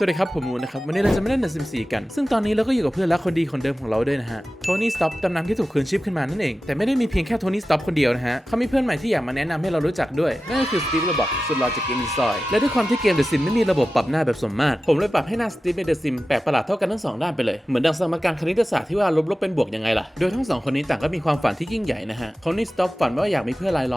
สวัสดีครับผมมูนนะครับวันนี้เราจะมาเล่น The Sims 4กัน ซึ่งตอนนี้เราก็อยู่กับเพื่อนรักคนดีคนเดิมของเราด้วยนะฮะโทนี่สต็อปตำนานที่ถูกคืนชีพขึ้นมานั่นเองแต่ไม่ได้มีเพียงแค่โทนี่สต็อปคนเดียวนะฮะเขามีเพื่อนใหม่ที่อยากมาแนะนำให้เรารู้จักด้วยนั่นก็คือสตีฟระบอกสุดหล่อจากเกมดีซอยและด้วยความที่เกม The Sims ไม่มีระบบปรับหน้าแบบสมมาตรผมเลยปรับให้หน้าสตีฟใน The Sims แปลกประหลาดเท่ากันทั้งสองด้านไปเลยเหมือนดังสมการคณิตศาสตร์ที่ว่าลบลบเป็นบวกยังไงล่ะโดยทั้งสองคนนี้ต่างก็มีความฝันที่ยิ่งใหญ่นะฮะโทนี่สต็อปฝันว่าอยากมีเพื่อนรายล้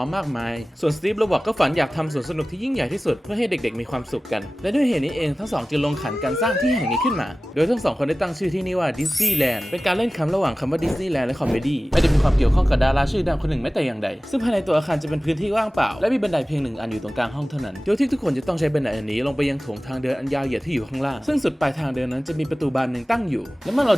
อมมากมายส่วนสตีฟระบอกก็ฝันอยากทำสวนสนุกที่ยิ่งใหญ่ที่สุดเพื่อให้เด็ก ๆ มีความสุขกัน และด้วยเหตุนี้เองทั้งสองจึงลงขันการสร้างที่แห่งนี้ขึ้นมา โดยทั้งสองคนได้ตั้งชื่อที่นี่ว่าดิสนีย์แลนด์เป็นการเล่นคำระหว่างคำว่าดิสนีย์แลนด์และคอมเมดี้ไม่ได้มีความเกี่ยวข้องกับดาราชื่อดังคนหนึ่งแม้แต่อย่างใด ซึ่งภายในตัวอาคารจะเป็นพื้นที่ว่างเปล่า และมีบันไดเพียงหนึ่งอันอยู่ตรงกลางห้องเท่านั้นโดยที่ทุกคนจะต้องใช้บันไดอันนี้ลงไปยังโถงทางเดินอันยาวเหยียดที่อยู่ข้างล่างซึ่งสุดปลายทางเดินนั้นจะมีประตูบานหนึ่งตั้งอยู่ และเมื่อเรา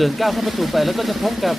เดินก้าวเข้าประตูไปแล้วก็จะพบกับ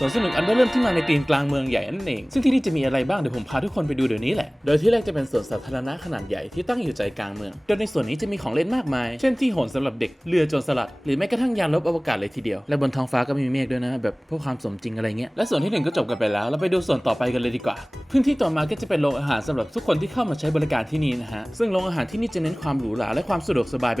สวนสนุกอันเริ่มที่มาในตีนกลางเมืองใหญ่นั่นเอง ซึ่งที่นี่จะมีอะไรบ้างเดี๋ยวผมพาทุกคนไปดูเดี๋ยวนี้แหละ โดยที่แรกจะเป็นสวนสาธารณะขนาดใหญ่ที่ตั้งอยู่ใจกลางเมือง โดยในส่วนนี้จะมีของเล่นมากมาย เช่นที่โหนสำหรับเด็ก เรือโจรสลัด หรือแม้กระทั่งยานรบอวกาศเลยทีเดียว และบนท้องฟ้าก็มีเมฆด้วยนะ แบบพื่อความสมจริงอะไรเงี้ย และส่วนที่หนึ่งก็จบกันไปแล้ว เราไปดูส่วนต่อไปกันเลยดีกว่า พื้นที่ต่อมาก็จะเป็นโรงอาหารสำหรับทุกคนที่เข้ามาใช้บริการที่นี่นะฮะ ซึ่งโรงอาหารที่นี่จะเน้นความหรูหราและความสะดวกสบายเ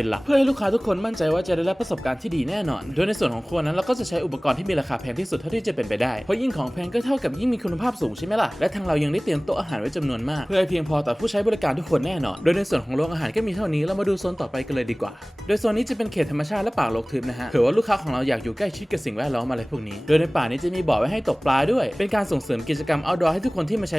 ป็นหลัก เพื่อให้ลูกค้าทุกคนมั่นใจว่าจะได้รับประสบการณ์ที่ดีแน่นอน โดยในส่วนของครัวนั้นเราก็จะใช้อุปกรณ์ที่มีราคาแพงที่สุดเท่าที่จะเป็นไปได้ เพราะยิ่งของแพงก็เท่ากับยิ่งมีคุณภาพสูงใช่ไหมล่ะ และทางเรายังได้เตรียมโต๊ะอาหารไว้จำนวนมาก เพื่อให้เพียงพอต่อผู้ใช้บริการทุกคนแน่นอน โดยในส่วนของโรงอาหารก็มีเท่านี้ เรามาดูโซนต่อไปกันเลยดีกว่า โดยโซนนี้จะเป็นเขตธรรมชาติและป่ารกทึบนะฮะ เผื่อว่าลูกค้าของเราอยากอยู่ใกล้ชิดกับสิ่งแวดล้อมอะไรพวกนี้ โดยในป่านี้จะมีบ่อไว้ให้ตกปลาด้วย เป็นการส่งเสริมกิจกรรม outdoor ให้ทุกคนที่มาใช้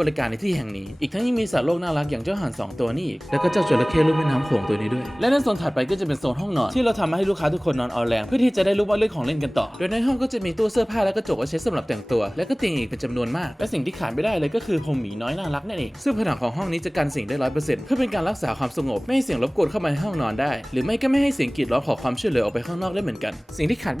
บริการในที่แห่งนี้ อีกทั้งยังมีสัตว์โลกน่ารักอย่างเจ้าห่านสองตัวนี่อีก แล้วก็เจ้าจระเข้ลูกแม่น้ำโขงตัวนี้ด้วย และในโซนถัดไปก็จะเป็นโซนห้องนอนที่เราทำมาให้ลูกค้าทุกคนนอนเอาแรงเพื่อที่จะได้รู้ว่าเรื่องของเล่นกันต่อ โดยในห้องก็จะมีตู้เสื้อผ้าและกระจกไว้ใช้สำหรับแต่งตัว และก็เตียงอีกเป็นจำนวนมาก และสิ่งที่ขาดไม่ได้เลยก็คือพรมหมีน้อยน่ารักนั่นเองซึ่งผนังของห้องนี้จะกันเสียงได้ร้อยเปอร์เซ็นต์เพื่อเป็นการรักษาความสงบไม่ให้เสียงรบกวนเข้ามาในห้องนอนได้ หรือไม่ก็ไม่ให้เสียงกรีดร้องขอความช่วยเหลือออกไปข้างนอกได้เหมือนกัน สิ่งที่ขาดไ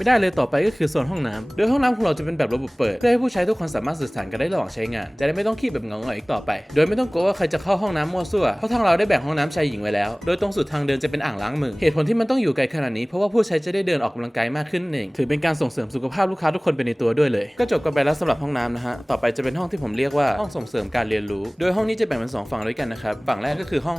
ม่ได้เลยต่อไปก็คือโซนห้องน้ำโดยห้องน้ำของเราจะเป็นแบบระบบเปิดเพื่อให้ผู้ใช้ทุกคนสามารถสื่อสารกันได้ระหว่างใช้งานจะได้ไม่ต้องขี้แบบเงาๆอีกต่อไป โดยไม่ต้องกลัวว่าใครจะเข้าห้องน้ำมั่วซั่วเพราะทางเราได้แบ่งห้องน้ำชายหญิงไว้แล้ว โดยตรงสุดทางเดินจะเป็นอ่างล้างมือเหตุผลที่มันต้องอยู่ไกลขนาดนี้เพราะว่าผู้ใช้จะได้เดินออกกำลังกายมากขึ้นเองถือเป็นการส่งเสริมสุขภาพลูกค้าทุกคนไปในตัวด้วยเลยก็จบกันไปแล้วสำหรับห้องน้ำนะฮะ ต่อไปจะเป็นห้องที่ผมเรียกว่าห้องส่งเสริมการเรียนรู้ โดยห้องนี้จะแบ่งเป็นสองฝั่งด้วยกันนะครับ ฝั่งแรกก็คือห้อง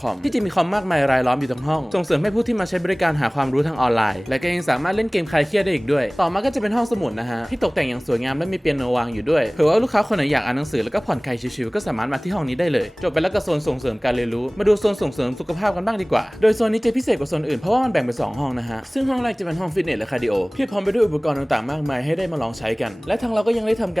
คอมที่จะมีคอมมากมายรายล้อมอยู่ทั้งห้อง ส่งเสริมให้ผู้ที่มาใช้บริการหาความรู้ทางออนไลน์ และก็ยังสามารถเล่นเกมคลายเครียดได้อีกด้วย ต่อมาก็จะเป็นห้องสมุดนะฮะที่ตกแต่งอย่างสวยงามและมีเปียโนวางอยู่ด้วย เผื่อว่าลูกค้าคนไหนอยากอ่านหนังสือแล้วก็ผ่อนคลายชิวๆก็สามารถมาที่ห้องนี้ได้เลย จบไปแล้วก็โซนส่งเสริมการเรียนรู้ มาดูโซนส่งเสริมสุขภาพกันบ้างดีกว่า โดยโซนนี้จะพิเศษกว่าโซนอื่นเพราะว่ามันแบ่งเป็นสองห้องนะฮะ ซึ่งห้องแรกจะเป็นห้องฟิตเนสและคาร์ดิโอที่พร้อมไปด้วยอุปกรณ์ต่างๆมากมายให้ได้มาลองใช้กัน และทางเราก็ยังได้ทำก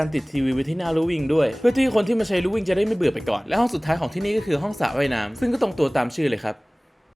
ารติดทีวีไว้ที่หน้าลู่วิ่งด้วย เพื่อที่คนที่มาใช้ลู่วิ่งจะได้ไม่เบื่อไปก่อน และห้องสุดท้ายของที่นี่ก็คือห้องสระว่ายน้ำซึ่งก็ตรงตัวตามชื่อเลยครับ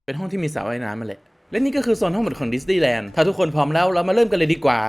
เป็นห้องที่มีสระว่ายน้ำมาเลยและนี่ก็คือโซนทั้งหมดของดิสนีย์แลนด์ถ้าทุกคนพร้อมแล้วเรามาเริ่มกันเลยดีกว่า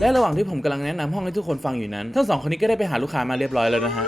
และระหว่างที่ผมกำลังแนะนำห้องให้ทุกคนฟังอยู่นั้น ทั้งสองคนนี้ก็ได้ไปหาลูกค้ามาเรียบร้อยแล้วนะฮะ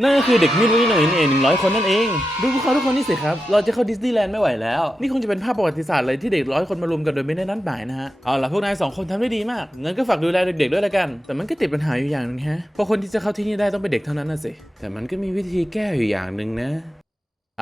นั่นก็คือเด็กมิดวิหน่อยเองหนึ่งร้อยคนนั่นเอง ดูพวกเขาทุกคนนี่สิครับ เราจะเข้าดิสนีย์แลนด์ไม่ไหวแล้ว นี่คงจะเป็นภาพประวัติศาสตร์เลยที่เด็กร้อยคนมารวมกันโดยไม่ได้นัดหมายนะฮะ เอาล่ะพวกนายสองคนทำได้ดีมากงั้นก็ฝากดูแลเด็กๆด้วยละกัน แต่มันก็ติดปัญหาอยู่อย่างหนึงฮะเพราะคนที่จะเข้าที่นี่ได้ต้องเป็นเด็กเท่านั้นน่ะสิแต่มันก็มีวิธีแก้อยู่อย่างหนึ่งนะ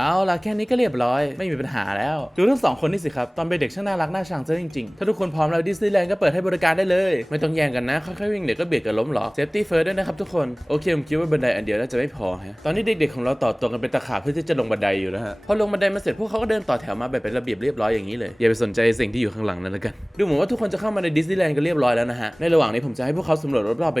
เอาล่ะแค่นี้ก็เรียบร้อย ไม่มีปัญหาแล้ว ดูทั้งสองคนนี่สิครับ ตอนเป็นเด็กช่างน่ารักน่าชังซะจริงๆ ถ้าทุกคนพร้อมแล้วดิสนีย์แลนด์ก็เปิดให้บริการได้เลย ไม่ต้องแย่งกันนะค่อยๆวิ่งเดี๋ยวก็เบียดกันล้มหรอกเซฟตี้เฟิร์สด้วยนะครับทุกคน โอเคผมคิดว่าบันไดอันเดียวน่าจะไม่พอฮะตอนนี้เด็กๆของเราต่อตัวกันเป็นตะขาบเพื่อที่จะลงบันไดอยู่แล้วฮะพอลงบันไดมาเสร็จพวกเขาก็เดินต่อแถวมาแบบเป็นระเบียบเรียบร้อยอย่างนี้เลยอย่าไปสนใจสิ่งที่อยู่ข้างหลังนั่นแล้วกัน ดูเหมือนว่าทุกคนจะเข้ามาในดิสนีย์แลนด์กันเรียบร้อยแล้วนะฮะในระหว่างนี้ผมจะให้พวกเขาสำรวจรอบๆไป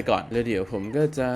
ก่อนแล้วเดี๋ยวผมก็จะ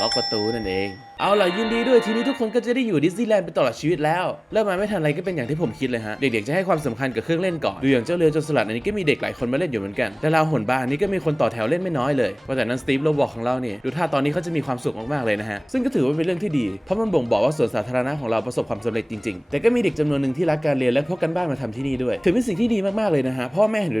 ล็อกประตูนั่นเองเอาล่ะยินดีด้วยทีนี้ทุกคนก็จะได้อยู่ดิสนีย์แลนด์ไปตลอดชีวิตแล้ว เริ่มมาไม่ทันไรก็เป็นอย่างที่ผมคิดเลยฮะ เด็กๆจะให้ความสำคัญกับเครื่องเล่นก่อนดูอย่างเจ้าเรือจนสลัดอันนี้ก็มีเด็กหลายคนมาเล่นอยู่เหมือนกันแต่เราวหนบ้านนี้ก็มีคนต่อแถวเล่นไม่น้อยเลยว่าแต่นั้นสตีฟโรบอกของเราเนี่ยดูท่าตอนนี้เขาจะมีความสุขมากๆเลยนะฮะซึ่งก็ถือว่าเป็นเรื่องที่ดีเพราะมันบ่งบอกว่าสวนสาธารณะของเราประสบความสำเร็จจริงๆ แต่ก็มีเด็กจำนวนหนึ่งที่รักการเรียนและพกกันบ้านมาทำที่นี่ด้วย ถือเป็นสิ่งที่ดีมากๆเลยนะฮะพ่อแม่เห็นแบ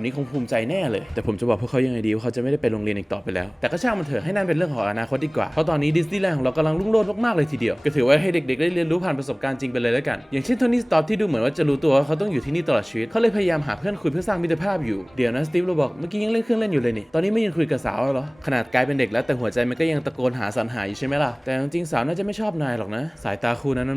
บนี้คงภูมิใจแน่เลยแต่ผมจะบอกพวกเขายังไงดีว่าเขาจะไม่ได้ไปโรงเรียนอีกต่อไปแล้ว แต่ก็ช่างมันเถอะให้นั่นเป็นเรื่องของอนาคตดีกว่าเพราะตอนนี้ดิสนีย์แลนด์ของเรากำลังรุ่งโรจน์มากๆเลยทีเดียว ก็ถือว่าให้เด็กๆ ได้เรียนรู้ผ่านประสบการณ์จริงไปเลยแล้วกัน อย่างเช่นโทนี่สตอปที่ดูเหมือนว่าจะรู้ตัวว่าเขาต้องอยู่ที่นี่ตลอดชีวิต เขาเลยพยายามหาเพื่อนคุยเพื่อสร้างมิตรภาพอยู่ เดี๋ยวนะสตีฟเราบอกเมื่อกี้ยังเล่นเครื่องเล่นอยู่เลยนี่ ตอนนี้ไม่ยังคุยกับสาวแล้วเหรอ ขนาดกลายเป็นเด็กแล้วแต่หัวใจมันก็ยังตะโกนหาสรรหาอยู่ใช่ไหมล่ะ แต่จริงๆสาวน่าจะไม่ชอบนายหรอกนะ สายตาคู่นั้นมั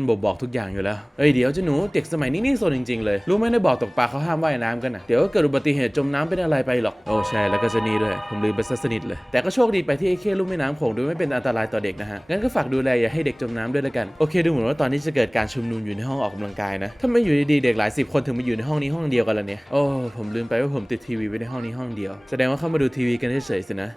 นบอกบอกทุกอย่างอยู่แล้ว เอ้ยเดี๋ยวเจ้าหนูเด็กสมัยนี้นี่โซนจริงๆเลย รู้ไหมในบ่อตกปลาเขาห้ามว่ายน้ำกันนะเดี๋ยวก็เกิดอุบัติเหตุจมน้ำเป็นอะไรไปหรอก โอ้ใช่แล้วก็จะนี่ด้วย ผมลืมไปซะสนิทเลย แต่ก็โชคดีไปที่ไอ้เข้ลุ่มแม่น้ำโขงดยไม่เป็นอันตรายต่อเด็กนะฮะ งั้นก็ฝากดูแลอย่าให้เด็กจมน้ำด้วยละกันโอเคดูเหมือนว่าตอนนี้จะเกิดการชุมนุมอยู่ในห้องออกกำลังกายนะทำไมอยู่ดีๆเด็กหลายสิบคนถึงมาอยู่ในห้องนี้ห้องเดียวกันล่ะเนี่ยโอ้ผมลืมไปว่าผมติดทีวีไว้ในห้องนี้ห้องเดียว แสดงว่าเข้ามาดูทีวีกันเฉยๆสินะ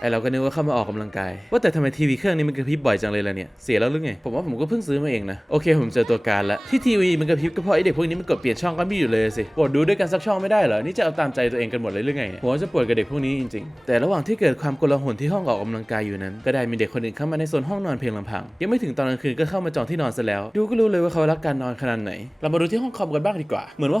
ไอเราก็นึกว่าเข้ามาออกกำลังกาย ว่าแต่ทำไมทีวีเครื่องนี้มันกระพริบบ่อยจังเลยล่ะเนี่ยเสียแล้วหรือไงผมว่าผมก็เพิ่งซื้อมาเองนะโอเคผมเจอตัวการละที่ทีวีมันกระพริบก็เพราะไอเด็กพวกนี้มันกดเปลี่ยนช่องก็ไม่อยู่เลยสิกดดูด้วยกันสักช่องไม่ได้เหรอนี่จะเอาตามใจตัวเองกันหมดเลยหรือไงหัวจะปวดกับเด็กพวกนี้จริงๆ แต่ระหว่างที่เกิดความโกลาหลที่ห้องออกกำลังกายอยู่นั้น ก็ได้มีเด็กคนหนึ่งเข้ามาในโซนห้องนอนเพียงลำพังยังไม่ถึงตอนกลางคืนก็เข้ามาจองที่นอนซะแล้ว ดูก็รู้เลยว่าเขารักการนอนขนาดไหน เรามาดูที่ห้องคอมกันบ้างดีกว่า เหมือนว่า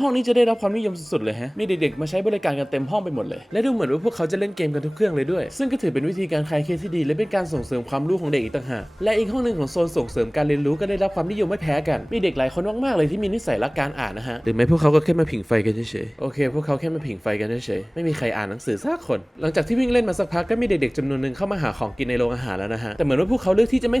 ห้องนี้จะได้รับความนิยมสุดๆเลยฮะ มีเด็กๆมาใช้บริการกันเต็มห้องไปหมดเลย และดูเหมือนว่าพวกเขาจะเล่นเกมกันทุกเครื่องเลยด้วย ซึ่งก็ถือเป็นวิธีการคลายเครียดที่ดี และเป็นการส่งเสริมความรู้ของเด็กอีกต่างหาก และอีกห้องหนึ่งของโซนส่งเสริมการเรียนรู้ก็ได้รับความนิยมไม่แพ้กัน มีเด็กหลายคนมากๆเลยที่มีนิสัยรักการอ่านนะฮะ หรือไม่พวกเขาก็แค่มาผิงไฟกันเฉยๆ โอเค พวกเขาแค่มาผิงไฟกันเฉยๆ ไม่มีใครอ่านหนังสือสักคน หลังจากที่วิ่งเล่นมาสักพักก็มีเด็กๆจำนวนหนึ่งเข้ามาหาของกินในโรงอาหารแล้วนะฮะ แต่เหมือนว่าพวกเขาเลือกที่จะไม่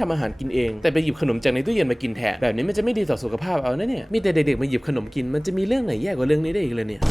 ทำอาหารกินเองแต่ไปหยิบขนมจากในตู้เย็นมากินแทนแบบนี้มันจะไม่ดีต่อสุขภาพเอานะเนี่ยมีแต่เด็กๆมาหยิบขนมกินมันจะมีเรื่องไหนแย่กว่าเรื่องนี้ได้อีกเลยเนี่ย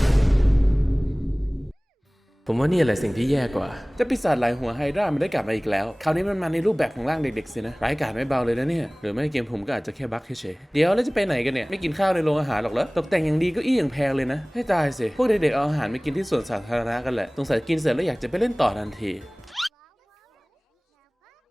ผมว่านี่แหละสิ่งที่แย่กว่าเจะปีศาจหลายหัวไฮดรามันได้กลับมาอีกแล้ว คราวนี้มันมาในรูปแบบของร่างเด็กๆสินะร้ายกาจไม่เบาเลยนะเนี่ย หรือไม่เกมผมก็อาจจะแค่บั๊กเฉยๆเดี๋ยวแล้วจะไปไหนกันเนี่ย ไม่กินข้าวในโรงอาหารหรอกเหรอ ตกแต่งอย่างดีก็อี้อย่างแพงเลยนะ ให้ตายสิ พวกเด็กๆเอาอาหารไปกินที่สวนสาธารณะกันแหละสงสัยกินเสร็จแล้วอยากจะไปเล่นต่อทันที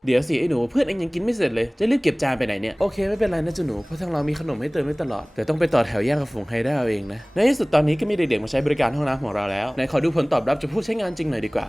เดี๋ยวสิไอ้หนูเพื่อนเองยังกินไม่เสร็จเลย จะรีบเก็บจานไปไหนเนี่ย โอเคไม่เป็นไรนะจูหนูเพราะทางเรามีขนมให้เติมไว้ตลอดแต่ต้องไปต่อแถวแย่งกับฝูงไฮได้เอาเองนะในที่สุดตอนนี้ก็มีเด็กๆมาใช้บริการห้องน้ำของเราแล้วไหนขอดูผลตอบรับจากผู้ใช้งานจริงหน่อยดีกว่า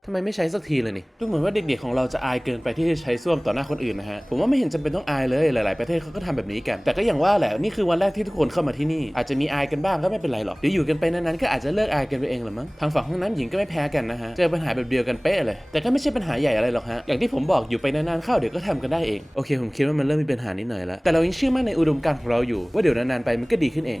ทำไมไม่ใช้สักทีเลยนี่ ดูเหมือนว่าเด็กๆของเราจะอายเกินไปที่จะใช้ส้วมต่อหน้าคนอื่นนะฮะ ผมว่าไม่เห็นจำเป็นต้องอายเลยหลายๆประเทศเขาก็ทำแบบนี้กัน แต่ก็อย่างว่าแหละนี่คือวันแรกที่ทุกคนเข้ามาที่นี่ อาจจะมีอายกันบ้างก็ไม่เป็นไรหรอก เดี๋ยวอยู่กันไปนานๆก็อาจจะเลิกอายกันไปเองแหละมั้ง ทางฝั่งห้องน้ำหญิงก็ไม่แพ้กันนะฮะ เจอปัญหาแบบเดียวกันเป๊ะเลย แต่ก็ไม่ใช่ปัญหาใหญ่อะไรหรอกฮะ อย่างที่ผมบอกอยู่ไปนานๆเข้าเดี๋ยวก็ทำกันได้เอง โอเค ผมคิดว่ามันเริ่มมีปัญหานิดหน่อยแล้ว แต่เรายังเชื่อมั่นในอุดมการณ์ของเราอยู่ว่าเดี๋ยวนานๆไปมันก็ดีขึ้นเอง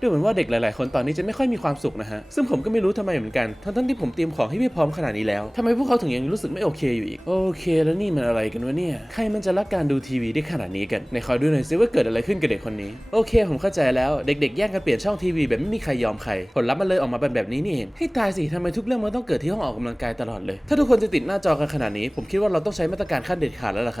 ดูเหมือนว่าเด็กหลาย ๆ คนตอนนี้จะไม่ค่อยมีความสุขนะฮะซึ่งผมก็ไม่รู้ทำไมเหมือนกันทั้งๆที่ผมเตรียมของให้พี่พร้อมขนาดนี้แล้วทำไมพวกเขาถึงยังรู้สึกไม่โอเคอยู่อีก โอเค แล้วนี่มันอะไรกันวะเนี่ย ใครมันจะรักการดูทีวีได้ขนาดนี้กันไหนขอยดูหน่อยซิว่าเกิดอะไรขึ้นกับเด็กคนนี้ โอเค ผมเข้าใจแล้ว เด็กๆ แย่งกันเปลี่ยนช่องทีวีแบบไม่มีใครยอมใคร ผลลัพธ์มันเลยออกมาเป็นแบบนี้นี่เองให้ตายสิทำไมทุกเรื่องมันต้องเกิดที่ห้องออกกำลังกายตลอดเลย ถ้าทุกคนจะติดหน้าจอกันขนาดนี้ ผมคิดว่าเราต้องใช้มาตรการขั้นเด็ดขาดแล้วล่ะค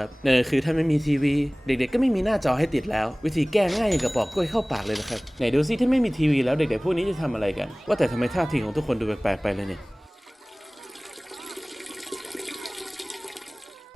รับนั่นคือถ้าไม่มีทีวี เด็กๆ ก็ไม่มีหน้าจอให้ติดแล้ว วิธีแก้ง่ายอย่างกับปอกกล้วยเข้าปากเลยนะครับไหนดูซิถ้าไม่มีทีวีแล้วเด็กๆพวกนี้จะทำอะไรกัน ว่าแต่ทำไมท่าทีของทุกคนดูแปลกๆไปเลยเนี่ย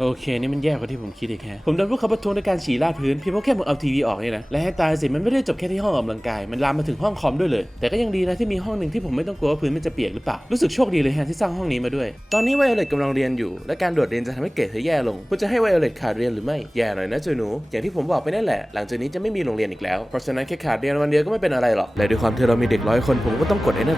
โอเค นี่มันแย่กว่าที่ผมคิดอีกแฮะผมโดนพวกเขาประท้วงด้วยการฉี่ราดพื้นเพียงเพราะแค่ผมเอาทีวีออกนี่นะ และให้ตายสิมันไม่ได้จบแค่ที่ห้องออกกำลังกาย มันลามมาถึงห้องคอมด้วยเลย แต่ก็ยังดีนะที่มีห้องหนึ่งที่ผมไม่ต้องกลัวว่าพื้นมันจะเปียกหรือเปล่า รู้สึกโชคดีเลยแฮะที่สร้างห้องนี้มาด้วย ตอนนี้ไวโอเลตกำลังเรียนอยู่ และการโดดเรียนจะทำให้เกรดเธอแย่ลงคุณจะให้ไวโอเลตขาดเรียนหรือไม่ แย่หน่อยนะจ้าหนู อย่างที่ผมบอกไปนั่นแหละ หลังจากนี้จะไม่มีโรงเรียนอีกแล้ว เพราะฉะนั้นแค่ขาดเรียนวันเดียวก็ไม่เป็นอะไรหรอก และด้วยความที่เรามีเด็กร้อยคนผมก็ต้องกดไอ้หน้า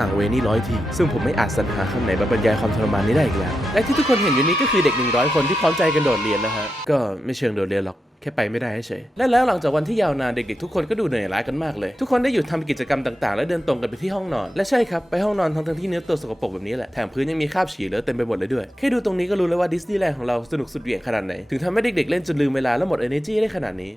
ต่างเวนี่ร้อยที ซึ่งผมไม่อาจสรรหาคำไหนมาบรรยายความทรมานนี้ได้อีกแล้ว และที่ทุกคนเห็นอยู่นี้ก็คือเด็ก100คนที่พร้อมใจกันโดดเรียนนะฮะ ก็ไม่เชิงโดดเรียนหรอก แค่ไปไม่ได้เฉยและแล้วหลังจากวันที่ยาวนานเด็กๆทุกคนก็ดูเหนื่อยล้ากันมากเลย ทุกคนได้หยุดทำกิจกรรมต่างๆ และเดินตรงกันไปที่ห้องนอน และใช่ครับไปห้องนอนทั้งที่เนื้อตัวสกปรกแบบนี้แหละแถมพื้นยังมีคราบฉี่เลอะเต็มไปหมดเลยด้วยแค่ดูตรงนี้ก็รู้แล้วว่าดิสนีย์แลนด์ของเราสนุกสุดเหวี่ยงขนาดไหนถึงทำให้เด็กๆเล่นจนลืมเวลาและหมด energy ได้ขนาดนี้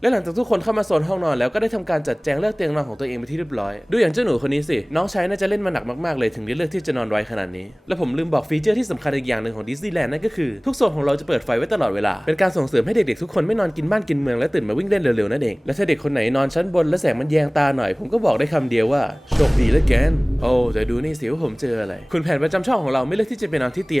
และหลังจากทุกคนเข้ามาโซนห้องนอนแล้วก็ได้ทำการจัดแจงเลือกเตียงนอนของตัวเองไปที่เรียบร้อยดูอย่างเจ้าหนูคนนี้สิน้องชายน่าจะเล่นมาหนักมากๆเลยถึงได้เลือกที่จะนอนไวขนาดนี้ และผมลืมบอกฟีเจอร์ที่สำคัญอีกอย่างหนึ่งของดิสนีย์แลนด์นั่นก็คือทุกโซนของเราจะเปิดไฟไว้ตลอดเวลาเป็นการส่งเสริมให้เด็กๆทุกคนไม่นอนกินบ้านกินเมืองและตื่นมาวิ่งเล่นเร็วๆนั่นเอง และถ้าเด็กคนไหนนอนชั้นบนและแสงมันแยงตาหน่อย ผมก็บอกได้คำเดียวว่าโชคดีเหลือเกินโอ้แต่ดูนี่สิว่าผมเจออะไร คุณแผนประจำช่องของเราไม่เลือกที่จะไปนอนที่เตี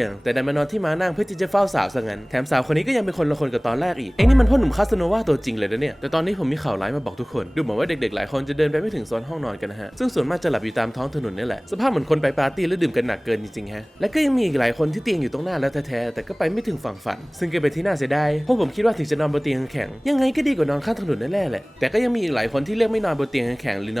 ยง แต่ดันมานอนที่ม้านั่งเพื่อที่จะเฝ้าสาวซะงั้น แถมสาวคนนี้ก็ยังเป็นคนละคนกับตอนแรกอีก เอ็งนี่มันพ่อหนุ่มคาสโนวาตัวจริงเลยนะเนี่ย แต่ตอนนี้ผมมีข่าวร้ายมาบอกทุกคน ดูเหมือนว่าเด็กๆหลายคนจะเดินไปไม่ถึงโซนห้องนอนกันนะฮะ ซึ่งส่วนมากจะหลับอยู่ตามท้องถนนนี่แหละ สภาพเหมือนคนไปปาร์ตี้แล้วดื่มกันหนักเกินจริงๆฮะ และก็ยังมีอีกหลายคนที่เตียงอยู่ตรงหน้าแล้วแท้ๆ แต่ก็ไปไม่ถึงฝั่งฝัน ซึ่งก็เป็นที่น่าเสียดายเพราะผมคิดว่าถึงจะนอนบนเตียงแข็งยังไงก็ดีกว่านอนข้างถนนแน่ๆแหละ แต่ก็ยังมีอีกหลายคนที่เลือกไม่นอนบนเตียงแข็งหรือน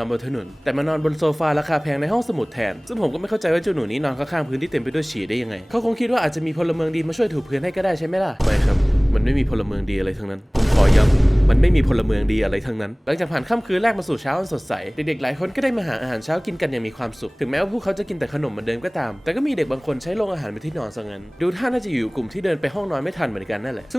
อนบนถนน แต่มานอนบนโซฟาราคาแพงในห้องสมุดแทน ซึ่งผมก็ไม่เข้าใจว่าเจ้าหนูนี้นอนข้างๆพื้นที่เต็มไปด้วยฉี่ได้ยังไง เขาคงคิดว่าอาจจะมีพลเมืองดีมาช่วยถูพื้นให้ก็ได้ใช่ไหมล่ะ ไม่ครับ มันไม่มีพลเมืองดีอะไรทั้งนั้นผมขอย้ำ มันไม่มีพลเมืองดีอะไรทั้งนั้น หลังจากผ่านค่ำคืนแรกมาสู่เช้าอันสดใส เด็กๆหลายคนก็ได้มาหาอาหารเช้ากินกันอย่างมีความสุข ถึงแม้ว่าพวกเขาจะกินแต่ขนมเหมือนเดิมก็ตาม แต่ก็มีเด็กบางคนใช้โรงอาหารเป็นที่นอนซะงั้น ดูท่าน่าจะอยู่กลุ่มที่เดินไปห้องนอนไม่ทันเหมือนกันนั่นแหละ ซึ่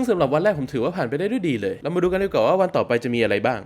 งสำหรับวันแรกผมถือว่าผ่านไปได้ด้วยดีเลย เรามาดูกันดีกว่าว่าวันต่อไปจะมีอะไรบ้าง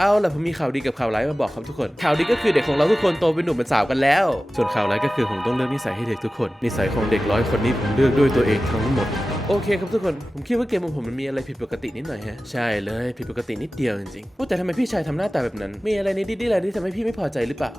เอาล่ะผมมีข่าวดีกับข่าวร้ายมาบอกครับทุกคน ข่าวดีก็คือเด็กของเราทุกคนโตเป็นหนุ่มเป็นสาวกันแล้ว ส่วนข่าวร้ายก็คือผมต้องเลือกนิสัยให้เด็กทุกคน นิสัยของเด็กร้อยคนนี้ผมเลือกด้วยตัวเองทั้งหมด โอเคครับทุกคน ผมคิดว่าเกมของผมมันมีอะไรผิดปกตินิดหน่อยฮะ ใช่เลยผิดปกตินิดเดียวจริงๆแต่ทำไมพี่ชายทำหน้าตาแบบนั้น มีอะไรนิดดี้แลนด์ที่ทำให้พี่ไม่พอใจหรือเปล่า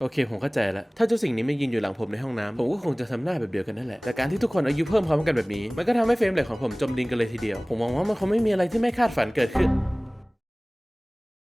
โอเค ผมเข้าใจแล้ว ถ้าเจ้าสิ่งนี้ไม่ยืนอยู่หลังผมในห้องน้ำผมก็คงจะทำหน้าแบบเดียวกันนั่นแหละ แต่การที่ทุกคนอายุเพิ่มพร้อมกันแบบนี้ มันก็ทำให้เฟรมเรทของผมจมดินกันเลยทีเดียว ผมมองว่ามันคงไม่มีอะไรที่ไม่คาดฝันเกิดขึ้น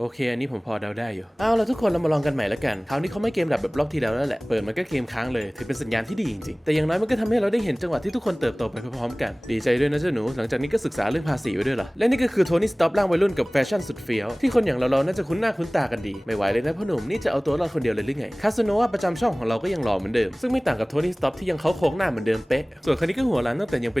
โอเค อันนี้ผมพอเดาได้อยู่ เอาละทุกคนเรามาลองกันใหม่แล้วกัน คราวนี้เขาไม่เกมแบบแบบบล็อกที่แล้วแล้วแหละ เปิดมันก็เกมค้างเลย ถือเป็นสัญญาณที่ดีจริงๆ แต่อย่างน้อยมันก็ทำให้เราได้เห็นจังหวะที่ทุกคนเติบโตไปพร้อมๆกัน ดีใจด้วยนะเจ้าหนู หลังจากนี้ก็ศึกษาเรื่องภาษีไว้ด้วยล่ะ และนี่ก็คือโทนี่สต็อปร่างวัยรุ่นกับแฟชั่นสุดเฟี้ยว ที่คนอย่างเราๆน่าจะคุ้นหน้าคุ้นตากันดี ไม่ไหวเลยนะพ่อหนุ่มนี่จะเอาตัวรอดคนเดียวเลยหรือไง คาสโนวาประจำช่องของเราก็ยังหล่อเหมือนเดิม ซึ่งไม่ต่างกับโทนี่สต็อปที่ยังเขาโค้งหน้าเหมือนเดิมเป๊ะ ส่วนคนนี้ก็หัวล้านตั้งแต่ยังเป็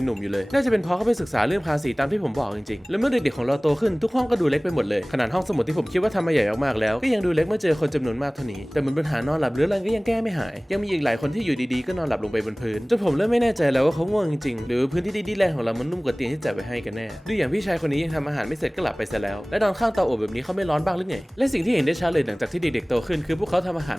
นหนุ่มอยู่เลย น่าจะเป็นเพราะเขาไปศึกษาเรื่องภาษีตามที่ผมบอกจริงๆ และเมื่อเด็กๆของเราโตขึ้นทุกห้องก็ดูเล็กไปหมดเลยขนาดห้องสมุดที่ผมคิดว่าทำมาใหญ่มากๆแล้ว ก็ยังดูเล็กเมื่อเจอคนจำนวนมากเท่านี้ แต่เหมือนปัญหานอนหลับเรื้อรังก็ยังแก้ไม่หาย ยังมีอีกหลายคนที่อยู่ดีๆก็นอนหลับลงไปบนพื้นจนผมเริ่มไม่แน่ใจแล้วว่าเขาง่วงจริงๆหรือพื้นที่ดีๆแรงของเรามันนุ่มกว่าเตียงที่จัดไว้ให้กันแน่ดูอย่างพี่ชายคนนี้ยังทำอาหารไม่เสร็จก็หลับไปซะแล้ว และนอนข้างเตาอบแบบนี้เขาไม่ร้อนบ้างหรือไงและสิ่งที่เห็นได้ชัดเลยหลังจากที่เด็กๆโตขึ้นคือพวกเขาทำอาหาร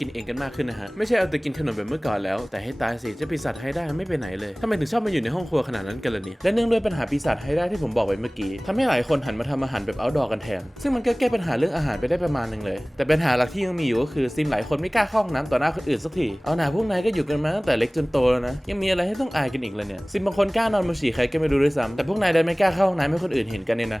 กินเองกันมากขึ้นนะฮะไม่ใช่เอาแต่กินขนมแบบเมื่อก่อนแล้ว แต่ให้ตายสิจะปีศาจไฮได้ไม่ไปไหนเลยทำไมถึงชอบมาอยู่ในห้องครัวขนาดนั้นกันล่ะเนี่ยและเนื่องด้วยปัญหาปีศาจไฮได้ที่ผมบอกไว้เมื่อกี้ทำให้หลายคนหันมาทำอาหารแบบ outdoor กันแทนซึ่งมันก็แก้ปัญหาเรื่องอาหารไปได้ประมาณหนึ่งเลย แต่ปัญหาหลักที่ยังมีอยู่ก็คือซิมหลายคนไม่กล้าเข้าห้องน้ำต่อหน้าคนอื่นสักทีเอาหนาพวกนายก็อยู่กันมาตั้งแต่เล็กจนโตแล้วนะยังมีอะไรให้ต้องอายกันอีกเลยเนี่ยซิมบางคนกล้านอนบนฉี่ใครก็ไม่รู้ด้วยซ้ำแต่พวกนายดันไม่กล้าเข้าห้องน้ำให้คนอื่นเห็นกันเนี่ยนะ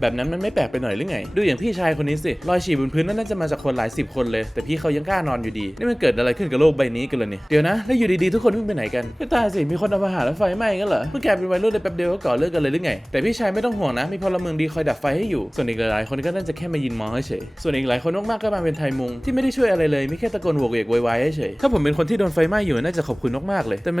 แบบนั้นมันไม่แปลกไปหน่อยหรือไง ดูอย่างพี่ชายคนนี้สิรอยฉี่บนพื้นนั่นน่าจะมาจากคนหลายสิบคนเลย แต่พี่เขายังกล้านอนอยู่ดีนี่มันเกิดอะไรขึ้นกับโลกใบนี้กันเลยเนี่ยเดี๋ยวนะแล้วอยู่ดีๆทุกคนวิ่งไปไหนกันไม่ตายสิมีคนทำอาหารแล้วไฟไหม้กันเหรอเพิ่งกลายเป็นวัยรุ่นได้แป๊บเดียวก็ก่อเลิกกันเลยหรือไงแต่พี่ชายไม่ต้องห่วงนะมีพลเมืองดีคอยดับไฟให้อยู่ส่วนอีกหลายๆคนก็น่าจะแค่มายินมองเฉยส่วนอีกหลายคนมากๆก็มาเป็นไทยมุงที่ไม่ได้ช่วยอะไรเลยมีแค่ตะโกนโวกเวกไวยวเฉยถ้าผมเป็นคนที่โดนไฟไหม้อยู่น่าจะขอบคุณมากๆเลย แต่มั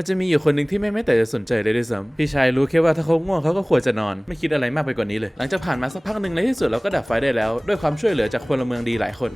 นจะมีอยู่คนหนึ่งที่ไม่แม้แต่จะสนใจเลยด้วยซ้ำพี่ชายรู้แค่ว่าถ้าเขาง่วงเขาก็ควรจะนอน ไม่คิดอะไรมากไปกว่านี้เลย หลังจากผ่านมาสักพักหนึ่งในที่สุดเราก็ดับไฟได้แล้ว ด้วยความช่วยเหลือจากพลเมืองดีหลายคน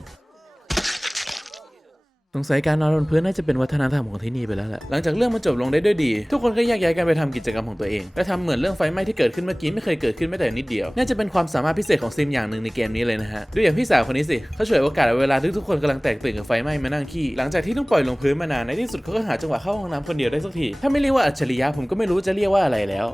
สงสัยการนอนบนพื้นน่าจะเป็นวัฒนธรรมของที่นี่ไปแล้วแหละ หลังจากเรื่องมันจบลงได้ด้วยดี ทุกคนก็แยกย้ายกันไปทำกิจกรรมของตัวเองและทำเหมือนเรื่องไฟไหม้ที่เกิดขึ้นเมื่อกี้ไม่เคยเกิดขึ้นแม้แต่นิดเดียว น่าจะเป็นความสามารถพิเศษของซิมอย่างหนึ่งในเกมนี้เลยนะฮะ ดูอย่างพี่สาวคนนี้สิ เขาช่วยโอกาสเวลาที่ทุกคนกำลังแตกตื่นกับไฟไหม้มานั่งขี้ หลังจากที่ต้องปล่อยลงพื้นมานานในที่สุดเขาก็หาจังหวะเข้าห้องน้ำคนเดียวได้สักที ถ้าไม่เรียกว่าอัจฉริยะผมก็ไม่รู้จะเรียกว่าอะไรแล้ว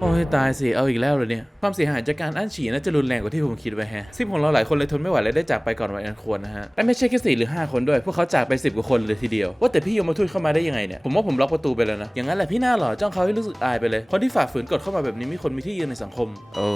โอ้ยตายสิ เอาอีกแล้วเลยเนี่ย ความเสียหายจากการอั้นฉี่น่าจะรุนแรงกว่าที่ผมคิดไว้แฮะซิมของเราหลายคนเลยทนไม่ไหวและได้จากไปก่อนวัยอันควรนะฮะและไม่ใช่แค่สี่หรือ 5 คนด้วย พวกเขาจากไป 10 กว่าคนเลยทีเดียว ว่าแต่พี่ยมทูตเข้ามาได้ยังไงเนี่ย ผมว่าผมล็อกประตูไปแล้วนะ อย่างนั้นแหละพี่หน้าหล่อจ้องเขาให้รู้สึกอายไปเลย คนที่ฝ่าฝืนกฎเข้ามาแบบนี้มีคนมีที่ยืนในสังคม โอ้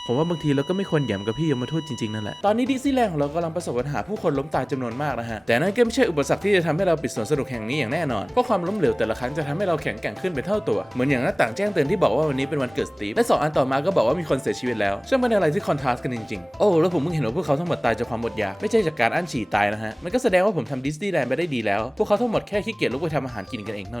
ผมว่าบางทีเราก็ไม่ควรหยำกับพี่ยมทูตจริงๆนั่นแหละ ตอนนี้ดิสนีย์แลนด์ของเรากำลังประสบปัญหาผู้คนล้มตายจำนวนมากนะฮะ แต่นั่นก็ไม่ใช่อุปสรรคที่จะทำให้เราปิดสวนสนุกแห่งนี้อย่างแน่นอน เพราะความล้มเหลวแต่ละครั้งจะทำให้เราแข็งแกร่งขึ้นเป็นเท่าตัว เหมือนอย่างหน้าต่างแจ้งเตือนที่บอกว่าวันนี้เป็นวันเกิดสตีฟและสองอันต่อมาก็บอกว่ามีคนเสียชีวิตแล้วช่างเป็นอะไรที่คอนทราสต์กันจริงๆ โอ้แล้วผมเพิ่งเห็นว่าพวกเขาทั้งหมดตายจากความอดอยากไม่ใช่จากการอั้นฉี่ตายนะฮะมันก็แสดงว่าผมทำดิสนีย์แลนด์ไปได้ดีแล้วพวกเขาทั้งหมดแค่ขี้เกียจลุกไปทำอาหารกินกันเองเท่า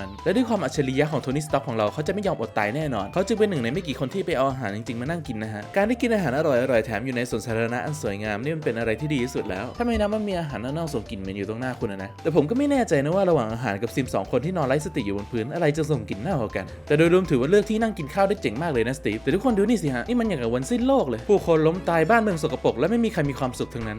นั้นและด้วยความอัจฉริยะของโทนี่สต็อกของเราเขาจะไม่ยอมอดตายแน่นอนเขาจึงเป็นหนึ่งในไม่กี่คนที่ไปเอาอาหารจริงๆมานั่งกินนะฮะการได้กินอาหารอร่อยๆแถมอยู่ในสวนสาธารณะอันสวยงามนี่มันเป็นอะไรที่ดีที่สุดแล้ว ถ้าไม่นับว่ามีอาหารเน่าๆส่งกลิ่นเหม็นอยู่ตรงหน้าคุณนะ แต่ผมก็ไม่แน่ใจนะว่าระหว่างอาหารกับซิมสองคนที่นอนไร้สติอยู่บนพื้นอะไรจะส่งกลิ่นเน่ากว่ากัน แต่โดยรวมถือว่าเลือกที่นั่งกินข้าวได้เจ๋งมากเลยนะสตีฟแต่ทุกคนดูนี่สิฮะนี่มันอย่างกับวันสิ้นโลกเลย ผู้คนล้มตายบ้านเมืองสกปรกและไม่มีใครมีความสุขทั้งนั้น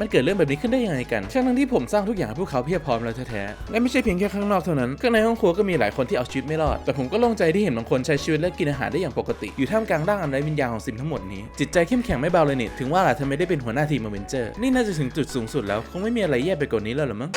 มันเกิดเรื่องแบบนี้ขึ้นได้ยังไงกันทั้งที่ผมสร้างทุกอย่างให้พวกเขาเพียบพร้อมแล้วแท้ๆและไม่ใช่เพียงแค่ข้างนอกเท่านั้นข้างในห้องครัวก็มีหลายคนที่เอาชีวิตไม่รอด แต่ผมก็โล่งใจที่เห็นบางคนใช้ชีวิตและกินอาหารได้อย่างปกติ อยู่ท่ามกลางร่างอันไร้วิญญาณของซิมทั้งหมดนี้จิตใจเข้มแข็งไม่เบาเลยนี่ถึงว่าล่ะทำไมได้เป็นหัวหน้าทีมอเวนเจอร์นี่น่าจะถึงจุดสูงสุดแล้ว คงไม่มีอะไรแย่ไปกว่านี้แล้วหรอมั้ง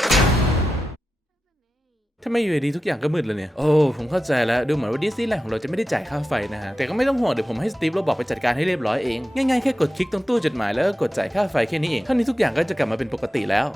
ทำไมอยู่ดีๆทุกอย่างก็มืดเลยเนี่ย โอ้ ผมเข้าใจแล้ว ดูเหมือนว่าดิสนีย์แลนด์ของเราจะไม่ได้จ่ายค่าไฟนะฮะ แต่ก็ไม่ต้องห่วง เดี๋ยวผมให้สตีฟเราบอกไปจัดการให้เรียบร้อยเอง ง่ายๆ แค่กดคลิกตรงตู้จดหมายแล้วก็กดจ่ายค่าไฟแค่นี้เอง เท่านี้ทุกอย่างก็จะกลับมาเป็นปกติแล้ว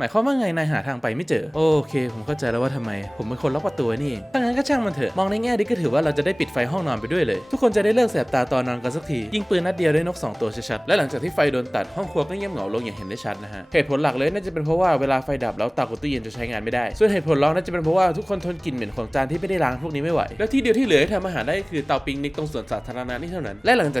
หมายความว่าไงนายหาทางไปไม่เจอ โอเค ผมเข้าใจแล้วว่าทำไม ผมเป็นคนล็อกประตูนี่เองถ้างั้นก็ช่างมันเถอะ มองในแง่ดีก็ถือว่าเราจะได้ปิดไฟห้องนอนไปด้วยเลย ทุกคนจะได้เลิกแสบตาตอนนอนกันสักที ยิงปืนนัดเดียวได้นก 2 ตัวชัดๆและหลังจากที่ไฟโดนตัดห้องครัวก็เงียบเหงาลงอย่างเห็นได้ชัดนะฮะเหตุผลหลักเลยน่าจะเป็นเพราะว่าเวลาไฟดับแล้วเตากับตู้เย็นจะใช้งานไม่ได้ ส่วนเหตุผลรองน่าจะเป็นเพราะว่าทุกคนทนกลิ่นเหม็นของจานที่ไม่ได้ล้างพวกนี้ไม่ไหวและที่เดียวที่เหลือทำอาหารได้ก็คือเตาปิกนิกตรงสวนสาธารณะนี่เท่านั้นและหลังจา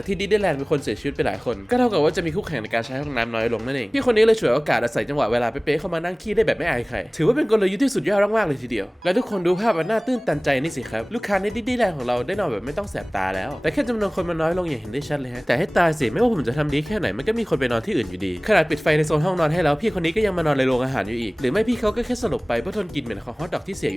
กที่ดิสนีย์แลนด์มีคนเสียชีวิตไปหลายคนก็เท่ากับว่าจะมีคู่แข่งในการใช้ห้องน้ำน้อยลงนั่นเองพี่คนนี้เลยฉวยโอกาสอาศัยจังหวะเวลาเป๊ะๆขเขามานั่งขี้ได้แบบไม่อายใคร ถือว่าเป็นกลยุทธ์ที่สุดยอดมากๆเลยทีเดียว และทุกคนดูภาพอันน่าตื้นตันใจนี่สิครับ ลูกค้าในดิสนีย์แลนด์ของเราได้นอนแบบไม่ต้องแสบตาแล้ว แต่แค่จำนวนคนมันน้อยลงอย่างเห็นได้ชัดเลยฮะ แต่ให้ตายสิไม่ว่าผมจะทำดีแค่ไหนมันก็มีคนไปนอนที่อื่นอยู่ดี ขนาดปิดไฟในโซนห้องนอนให้แล้วพี่คนนี้ก็ยังมานอนในโรงอาหารอยู่อีก หรือไม่พี่เขาก็แค่สลบไปเพราะทนกลินเหม็นของฮอทดอกที่เสียอ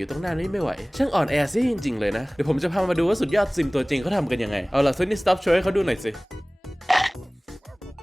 ยู่ตรงหน้านี่ไม่ไหว ช่างอ่อนแอซิจริงๆเลยนะ เดี๋ยวผมจะพามาดูว่าสุดยอดซิมตัวจริงเขาทำกันยังไง เอาล่ะโทนี่สต็อปช่วยให้เขาดูหน่อยสิ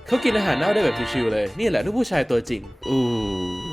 เขากินอาหารเน่าได้แบบชิวๆเลย นี่แหละลูกผู้ชายตัวจริง อู้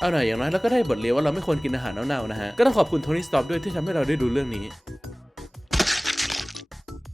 เอาหน่อยอย่างน้อยเราก็ได้บทเรียนว่าเราไม่ควรกินอาหารเน่าๆนะฮะ ก็ต้องขอบคุณโทนี่สต็อปด้วยที่ทำให้เราได้ดูเรื่องนี้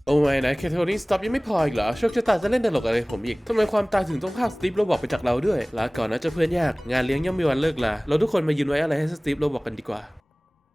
โอ้ไม่นะแค่โทนี่สต็อปยังไม่พออีกเหรอโชคชะตาจะเล่นตลกอะไรผมอีกทำไมความตายถึงต้องพากสตีฟโรบอกไปจากเราด้วยลาก่อนนะเจ้าเพื่อนยากงานเลี้ยงย่อมมีวันเลิกลาเราทุกคนมายืนไว้อะไรให้สตีฟโรบอกกันดีกว่า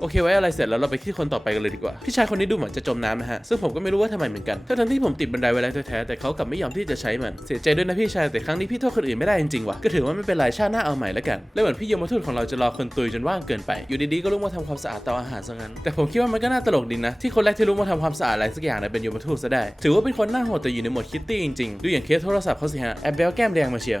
โอเคไว้อะไรเสร็จแล้วเราไปที่คนต่อไปกันเลยดีกว่า พี่ชายคนนี้ดูเหมือนจะจมน้ำนะฮะ ซึ่งผมก็ไม่รู้ว่าทำไมเหมือนกัน ทั้งที่ผมติดบันไดไว้แล้วแท้ๆแต่เขากลับไม่ยอมที่จะใช้มัน เสียใจด้วยนะพี่ชาย แต่ครั้งนี้พี่โทษคนอื่นไม่ได้จริงๆว่ะ ก็ถือว่าไม่เป็นไรชาติหน้าเอาใหม่แล้วกัน แล้วเหมือนพี่ยมทูตของเราจะรอคนตุยจนว่างเกินไป อยู่ดีๆก็ลุกมาทำความสะอาดเตาอาหารซะงั้น แต่ผมคิดว่ามันก็น่าตลกดีนะ ที่คนแรกที่ลุกมาทำความสะอาดอะไรสักอย่างเนี่ยเป็นยมทูตซะได้ ถือว่าเป็นคนหน้าโหดแต่อยู่ในโหมดคิตตี้จริงๆ ดูอย่างเคสโทรศัพท์เขาสิฮะแอบเบลแก้มแดงมาเชียว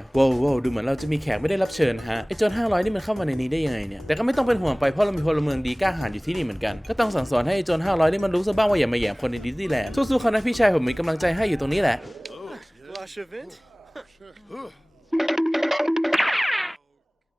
ว้าวว้ดูเหมือนเราจะมีแขกไม่ได้รับเชิญฮะไอโจน500นี่มันเข้ามาในนี้ได้ยังไงเนี่ยแต่ก็ไม่ต้องเป็นห่วงไปเพราะเรามีพลเมืองดีกล้าหาญอยู่ที่นี่เหมือนกัน ก็ต้องสั่งสอนให้ไอโจน500นี่มันรู้ซะบ้างว่าอย่ามาแย่งคนในดิสนีย์แลนด์สู้ๆเขานะพี่ชายผมมีกำลังใจให้อยู่ตรงนี้แหละ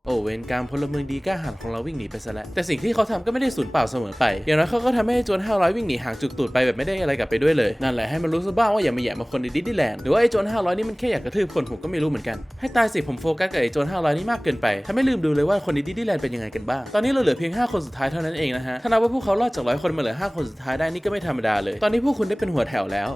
โอ้เวรกรรมพลเมืองดีกล้าหาญของเราวิ่งหนีไปซะแล้วแต่สิ่งที่เขาทำก็ไม่ได้สูญเปล่าเสมอไป อย่างน้อยเขาก็ทำให้ไอ้โจร500 วิ่งหนีห่างจุกตูดไปแบบไม่ได้อะไรกลับไปด้วยเลย นั่นแหละให้มันรู้ซะบ้างว่าอย่ามาแย่มาคนในดิสนีย์แลนด์หรือว่าไอ้โจร500 นี่มันแค่อยากกระทืบคนผมก็ไม่รู้เหมือนกันให้ตายสิผมโฟกัสกับไอ้โจร500 นี่มากเกินไปทำให้ลืมดูเลยว่าคนในดิสนีย์แลนด์เป็นยังไงกันบ้างตอนนี้เราเหลือเพียง 5 คนสุดท้ายเท่านั้นเองนะฮะถ้านับว่าพวกเขารอดจากร้อยคนมาเหลือ5คนสุดท้ายได้นี่ก็ไม่ธรรมดาเลย ตอนนี้พวกคุณได้เป็นหัวแถวแล้ว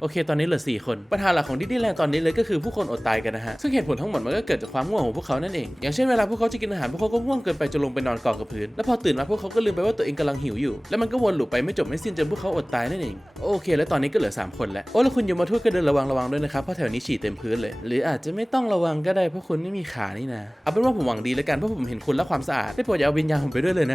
โอเค ตอนนี้เหลือ 4 คน ปัญหาหลักของดิสนีย์แลนด์ตอนนี้เลยก็คือผู้คนอดตายกันนะฮะ ซึ่งเหตุผลทั้งหมดมันก็เกิดจากความง่วงของพวกเขานั่นเอง อย่างเช่นเวลาพวกเขาจะกินอาหารพวกเขาก็ง่วงเกินไปจนลงไปนอนกองกับพื้น แล้วพอตื่นมาพวกเขาก็ลืมไปว่าตัวเองกำลังหิวอยู่ แล้วมันก็วนลูปไปไม่จบไม่สิ้นจนพวกเขาอดตายนั่นเอง โอเค แล้วตอนนี้ก็เหลือ 3 คนแล้ว โอ้แล้วคุณยมทูตก็เดินระวังระวังด้วยนะครับ เพราะแถวนี้ฉี่เต็มพื้นเลย หรืออาจจะไม่ต้องระวังก็ได้เพราะคุณไม่มีขานี่นะ เอาเป็นว่าผมหวังดีแล้วกันเพราะผมเห็นคุณและความสะอาดได้โปรดอย่าเอาวิญญาณผมไปด้วยเลยน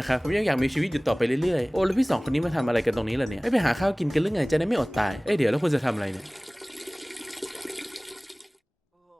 ะครับ ผมยังอยากมีชีวิตอยู่ต่อไปเรื่อยๆ โอ้แล้วพี่สองคนนี้มาทำอะไรกันตรงนี้ล่ะเนี่ย ไม่ไปหาข้าวกินกันหรือไงจะได้ไม่อดตาย เอ้ยเดี๋ยวแล้วคุณจะทำอะไรเนี่ย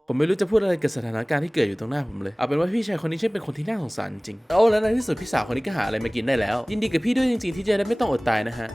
ผมไม่รู้จะพูดอะไรกับสถานการณ์ที่เกิดอยู่ตรงหน้าผมเลย เอาเป็นว่าพี่ชายคนนี้ช่างเป็นคนที่น่าสงสารจริง โอ้แล้วในที่สุดพี่สาวคนนี้ก็หาอะไรมากินได้แล้ว ยินดีกับพี่ด้วยจริงๆที่จะได้ไม่ต้องอดตายนะฮะ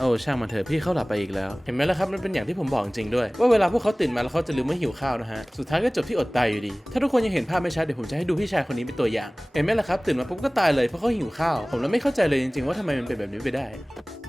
โอ้ช่างมันเถอะพี่เขาหลับไปอีกแล้ว เห็นไหมล่ะครับมันเป็นอย่างที่ผมบอกจริงด้วย ว่าเวลาพวกเขาตื่นมาแล้วเขาจะลืมว่าหิวข้าวนะฮะสุดท้ายก็จบที่อดตายอยู่ดี ถ้าทุกคนยังเห็นภาพไม่ชัดเดี๋ยวผมจะให้ดูพี่ชายคนนี้เป็นตัวอย่าง เห็นไหมล่ะครับตื่นมาปุ๊บก็ตายเลยเพราะเขาหิวข้าว ผมแล้วไม่เข้าใจเลยจริงๆว่าทำไมมันเป็นแบบนี้ไปได้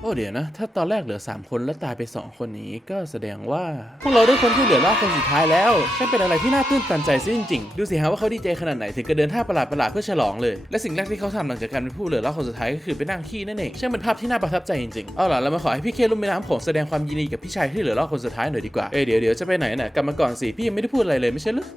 โอ้เดี๋ยวนะ ถ้าตอนแรกเหลือ 3 คนแล้วตายไป 2 คนนี้ก็แสดงว่า พวกเราได้คนที่เหลือรอดคนสุดท้ายแล้วช่างเป็นอะไรที่น่าตื้นตันใจซิจริงๆดูสิฮะว่าเขาดีใจขนาดไหนถึงกระเดินท่าประหลาดประหลาดเพื่อฉลองเลยและสิ่งแรกที่เขาทำหลังจากการเป็นผู้เหลือรอดคนสุดท้ายก็คือไปนั่งขี้นั่นเองช่างเป็นภาพที่น่าประทับใจจริงๆเอาล่ะเรามาขอให้พี่เคลุ่มแม่น้ำโขงแสดงความยินดีกับพี่ชายที่เหลือรอดคนสุดท้ายหน่อยดีกว่า เอ้ยเดี๋ยวเดี๋ยวจะไปไหนน่ะกลับมาก่อนสิพี่ยังไม่ได้พูดอะไรเลยไม่ใช่หรือ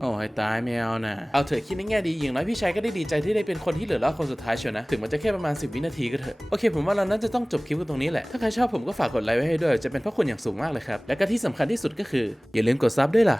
โอ้ยตายไม่เอานะเอาเถอะคิดในแง่ดีอย่างน้อยพี่ชายก็ได้ดีใจที่ได้เป็นคนที่เหลือรอดคนสุดท้ายเชียวนะ ถึงมันจะแค่ประมาณ 10 วินาทีก็เถอะ โอเค ผมว่าเราน่าจะต้องจบคลิปกันตรงนี้แหละ ถ้าใครชอบผมก็ฝากกดไลค์ไว้ให้ด้วย จะเป็นพระคุณอย่างสูงมากเลยครับ และก็ที่สำคัญที่สุดก็คือ อย่าลืมกดซับด้วยล่ะ